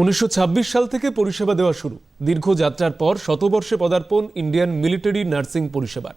উনিশশো ছাব্বিশ সাল থেকে পরিষেবা দেওয়া শুরু। দীর্ঘ যাত্রার পর শতবর্ষে পদার্পণ ইন্ডিয়ান মিলিটারি নার্সিং পরিষেবার।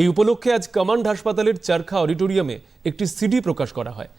এই উপলক্ষে আজ কমান্ড হাসপাতালের চারখা অডিটোরিয়ামে একটি সিডি প্রকাশ করা হয়।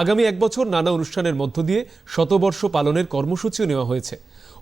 আগামী এক বছর নানা অনুষ্ঠানের মধ্য দিয়ে শতবর্ষ পালনের কর্মসূচিও নেওয়া হয়েছে।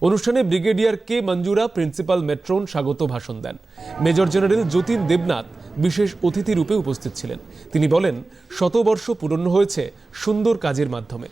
অনুষ্ঠানে brigadier K Manjura, principal matron স্বাগত ভাষণ দেন। মেজর জেনারেল যতীন দেবনাথ বিশেষ অতিথি রূপে উপস্থিত ছিলেন। তিনি বলেন, শতবর্ষ পূরণ হয়েছে সুন্দর কাজের মাধ্যমে।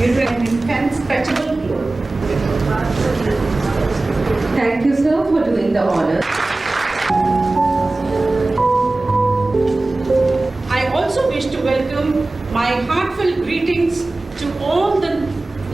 Give an intense spectacle flow. Thank you, sir, for doing the honor. I also wish to welcome my heartfelt greetings to all the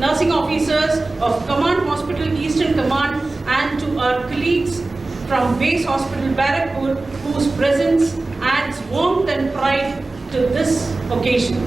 nursing officers of Command Hospital Eastern Command and to our colleagues from Base Hospital Barrackpur whose presence adds warmth and pride to this occasion.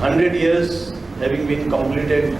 100 years having been completed,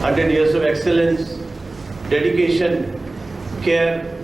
100 years of excellence, dedication, care,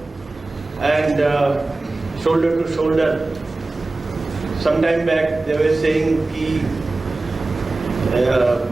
and uh, shoulder to shoulder. Some time back, they were saying कि uh,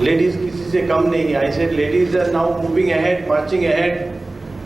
ladies किसी से कम नहीं है. I said ladies are now moving ahead, marching ahead.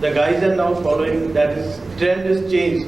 The guys are now following. That is trend has changed.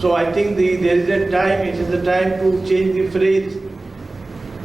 So I think the, there is a time. It is a time to change the phrase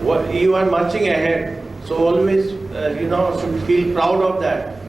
what you are marching ahead. So always uh, you know should feel proud of that